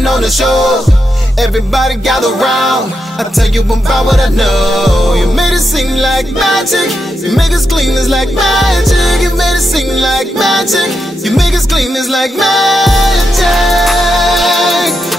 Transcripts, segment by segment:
on a show. Everybody gather round. I tell you about what I know. You made it seem like magic. You make us clean it's like magic. You made it seem like magic. You make us clean it's like magic.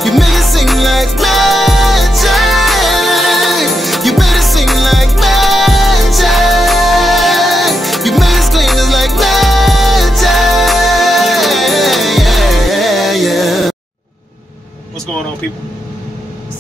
You make it seem like magic.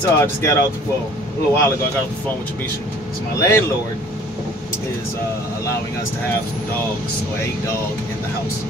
So I just got out the well, a little while ago. I got off the phone with Jamisha. So my landlord is uh, allowing us to have some dogs or a dog in the house.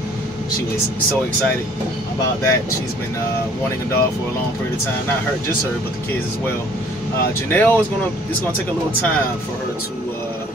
She was so excited about that. She's been uh, wanting a dog for a long period of time. Not her, just her, but the kids as well. Uh, Janelle is gonna. It's gonna take a little time for her to uh,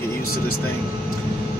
get used to this thing.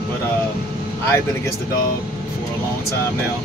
But um, I've been against the dog for a long time now,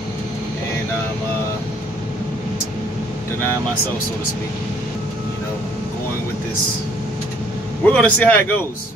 and I'm uh, denying myself, so to speak. You know, going with this. We're gonna see how it goes.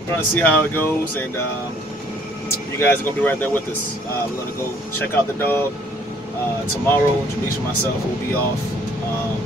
We're gonna see how it goes, and um, you guys are gonna be right there with us. Uh, we're gonna go check out the dog uh, tomorrow. Jamisha and myself will be off. Um,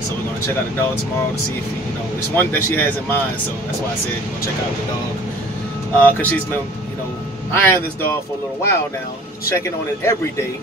so we're gonna check out the dog tomorrow to see if you know, it's one that she has in mind. So that's why I said we're gonna check out the dog because she's been, you know, eyeing this dog for a little while now, checking on it every day,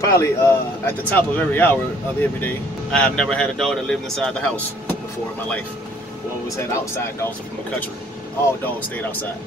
probably uh, at the top of every hour of every day. I have never had a dog that lived inside the house in my life. We always had outside dogs from the country. All dogs stayed outside.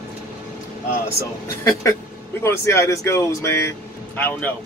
Uh, so we're gonna see how this goes, man. I don't know,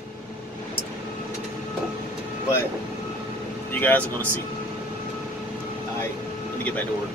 but you guys are gonna see. All right, let me get back to work.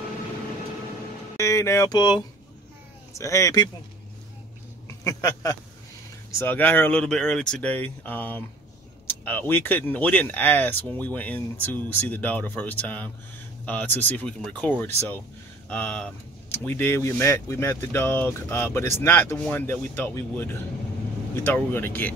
Hey, Paul. Say hey, people. so I got here a little bit early today. Um, uh, we couldn't, we didn't ask when we went in to see the dog the first time uh, to see if we can record. So um, we did. We met, we met the dog, uh, but it's not the one that we thought we would. We thought we were gonna get.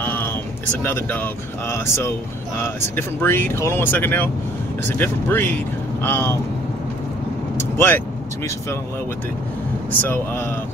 Um, it's another dog. Uh, so uh, it's a different breed. Hold on one second now. It's a different breed. Um, but Jamisha fell in love with it. So. Uh,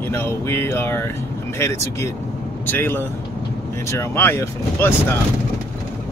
you know, we are, I'm headed to get Jayla and Jeremiah from the bus stop.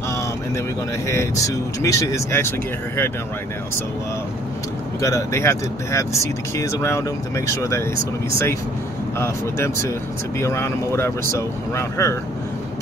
Um, and then we're gonna head to, Jamisha is actually getting her hair done right now. So, uh, we gotta, they have to, they have to see the kids around them to make sure that it's gonna be safe, uh, for them to, to be around them or whatever. So, around her.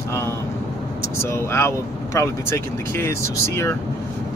Um, so I will probably be taking the kids to see her.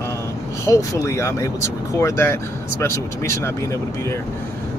Um, hopefully I'm able to record that, especially with Jamisha not being able to be there.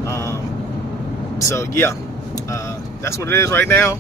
Um, so yeah uh, that's what it is right now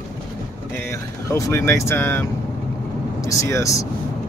and hopefully next time you see us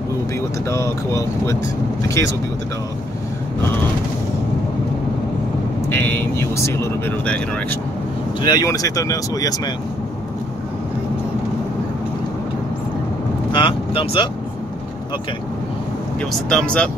we will be with the dog. Well with the kids will be with the dog. Um, and you will see a little bit of that interaction. Janelle you want to say something else? Well yes ma'am. Huh? Thumbs up? Okay. Give us a thumbs up.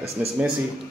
That's Miss Missy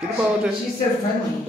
Get the ball, Jay. She's so friendly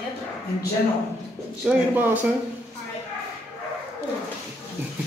Yep. and gentle. Go get the ball, son.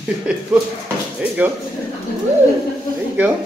there you go. There you go.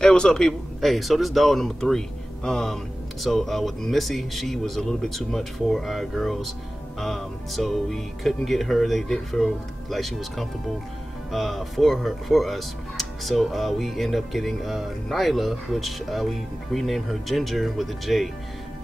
Hey, what's up, people? Hey, so this dog number three. Um, so uh, with Missy, she was a little bit too much for our girls. Um, so we couldn't get her. They didn't feel like she was comfortable uh, for her for us. So uh, we end up getting uh, Nyla, which uh, we renamed her Ginger with a J.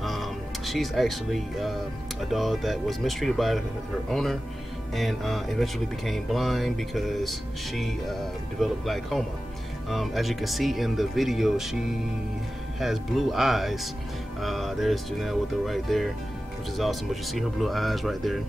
Um, she's actually um a dog that was mistreated by her, owner and uh, eventually became blind because she uh, developed glaucoma. Um, as you can see in the video, she has blue eyes. Uh, there's Janelle with her right there, which is awesome. But you see her blue eyes right there.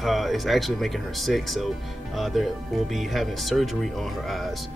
Uh, it's actually making her sick, so uh, there will be having surgery on her eyes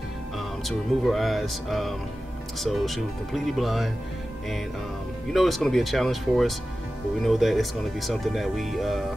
um, to remove her eyes. Um, so she was completely blind, and um, you know it's going to be a challenge for us, but we know that it's going to be something that we uh,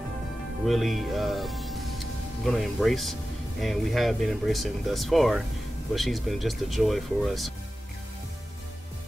really uh, going to embrace, and we have been embracing thus far. But she's been just a joy for us.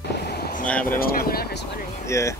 Not having it on. Without her sweater, yeah. Yeah.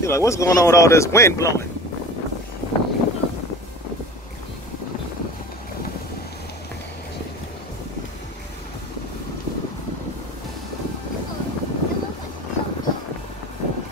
You're like, what's going on with all this wind blowing?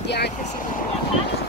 The artistic one.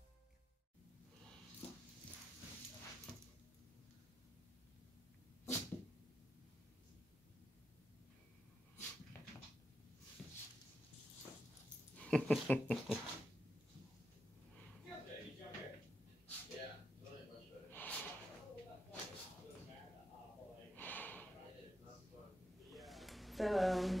So um,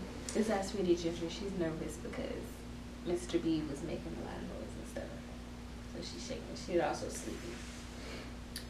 it's our Ginger. She's nervous because Mr. B was making a lot of noise and stuff. So she's shaking. She's also sleepy.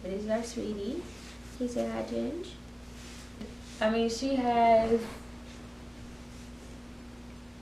But it's our sweetie. He said hi, Ginger. I mean, she has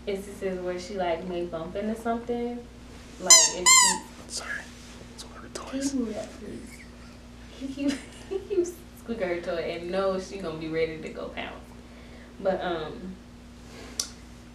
instances where she like may bump into something. Like if she Sorry. It's one of the Can you move that, please? He keeps he keeps squeaking her toy and knows she gonna be ready to go pounce. But um,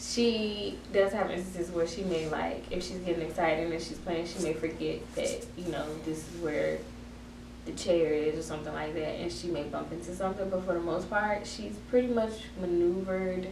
she does have instances where she may like if she's getting excited and she's playing, she may forget that you know this is where the chair is or something like that, and she may bump into something. But for the most part, she's pretty much maneuvered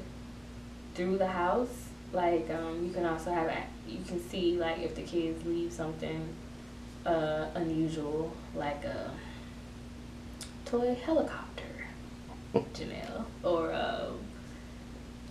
through the house. Like um, you can also have you can see like if the kids leave something uh, unusual, like a toy helicopter, Janelle, or um,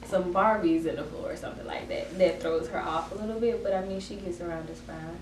some Barbies in the floor or something like that. That throws her off a little bit, but I mean, she gets around just fine.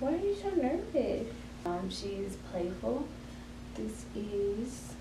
Why are you so nervous? Um, she's playful. This is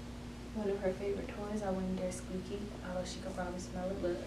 one of her favorite toys. I wouldn't dare squeaky, although she could probably smell it, but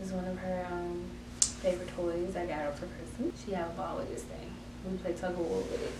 it's one of her um, favorite toys. I got her for Christmas. She have a ball with this thing. We play tug of war with it.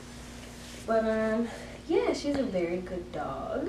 But um, yeah, she's a very good dog.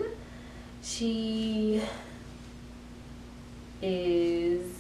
She is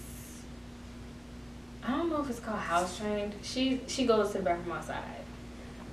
I don't know if it's called house trained. She she goes to the bathroom outside.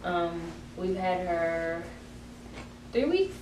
Um, we've had her three weeks.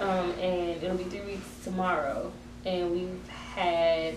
Um, and it'll be three weeks tomorrow. And we've had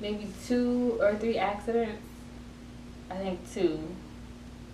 maybe two or three accidents. I think two.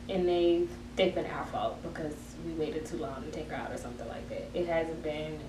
And they they've been our fault because we waited too long to take her out or something like that. It hasn't been,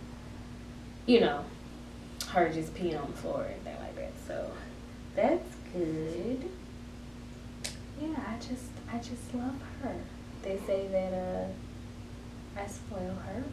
you know, her just peeing on the floor or anything like that. So that's good. Yeah, I just I just love her. They say that uh I spoil her.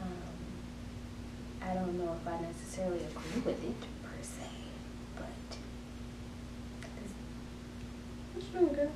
Um, I don't know if I necessarily agree with it per se, but what you doing, girl?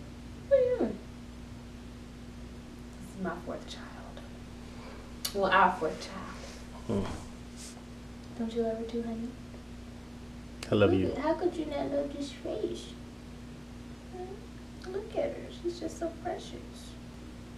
What are you doing? This is my fourth child. Well, our fourth child. Hmm. Don't you love her too, honey? I love Look you. at- How could you not love this face? Look at her. She's just so precious.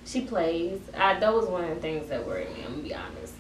She plays. I, that was one of the things that worried me. I'm gonna be honest.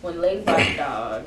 When Lady bought the dog,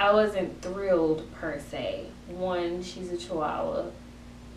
I wasn't thrilled per se. One, she's a Chihuahua.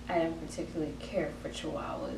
I didn't particularly care for Chihuahuas.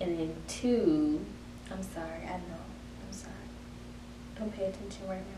And then two, I'm sorry. I know. I'm sorry. Don't pay attention right now, okay? I'm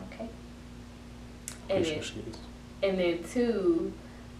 And then, and then two,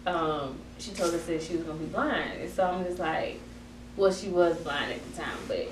um, she told us that she was gonna be blind. And so I'm just like, well, she was blind at the time, but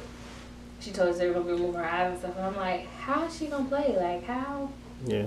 she told us they were gonna remove her eyes and stuff. And I'm like, how is she gonna play? Like, how? Yeah.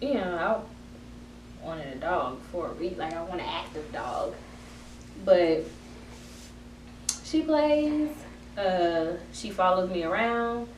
You know, I wanted a dog for a reason. Like, I want an active dog, but she plays. Uh, she follows me around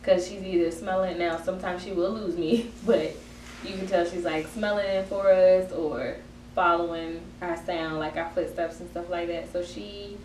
because she's either smelling now. Sometimes she will lose me, but you can tell she's like smelling for us or following our sound, like our footsteps and stuff like that. So she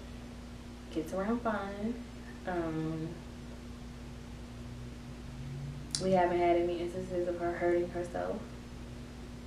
gets around fine. Um, we haven't had any instances of her hurting herself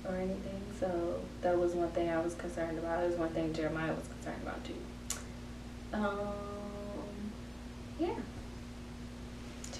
or anything. So that was one thing I was concerned about. It was one thing Jeremiah was concerned about too. Um,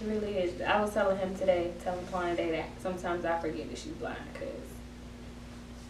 She really is. I was telling him today, telling Twan today that sometimes I forget that she's blind because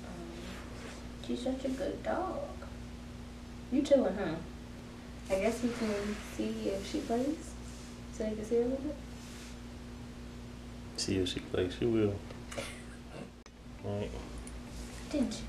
um, she's such a good dog. You chilling, huh? I guess we can see if she plays, so you can see her a little bit. See if she plays. She will. Right. Didn't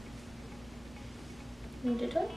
you? Need a toy?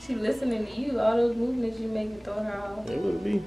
She listening to you. All those movements you make it throw her off. It would be.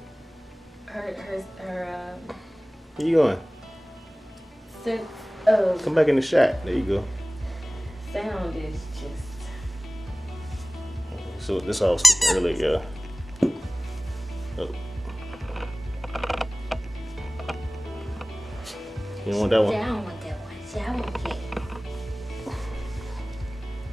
Her her her um, Where you going? sense of Come back in the shot. There you go. sound is just. So this all was earlier. Oh. You don't want that one? I don't want that one. See, I want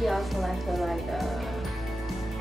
She also likes to like uh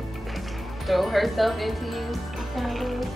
throw herself into you, kind of.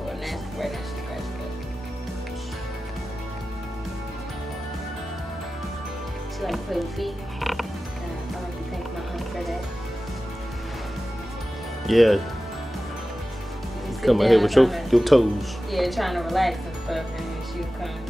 Or nasty, right now she's it. She like to play with feet. Uh, I like to thank my aunt for that. Yeah, You come out here with your, your toes. Yeah, trying to relax and stuff, and then she'll come,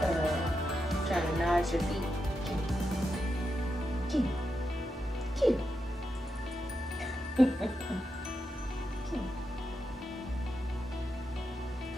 uh, trying to nod your feet. Cute. Cute.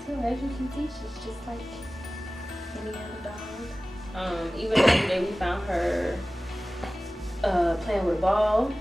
So as you can see, she's just like any other dog. Um, even the other day we found her uh, playing with a ball.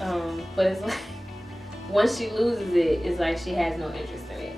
Um, but it's like once she loses it, it's like she has no interest in it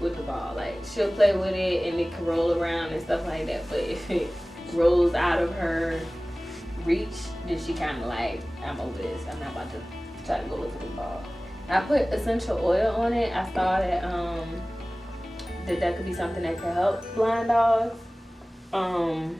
with the ball. Like she'll play with it and it can roll around and stuff like that. But if it rolls out of her reach, then she kind of like, I'm over this. I'm not about to try to go look at the ball. I put essential oil on it. I saw that um that that could be something that could help blind dogs. Um,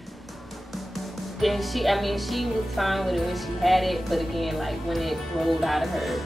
and she, I mean, she was fine with it when she had it, but again, like when it rolled out of her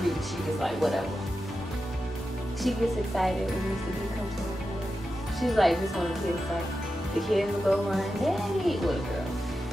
reach, she was like, whatever. She gets excited when Mr. B comes board. She's like just of the kids, like the kids will go run, daddy, what a girl,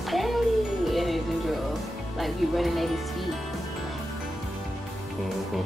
and it draw like be running at his feet. hmm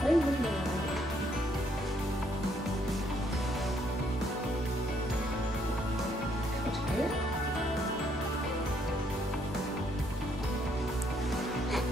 What are you looking at? Coach Bear?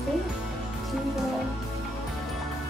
See? She's, uh,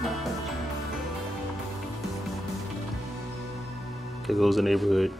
my coach. There goes the neighborhood.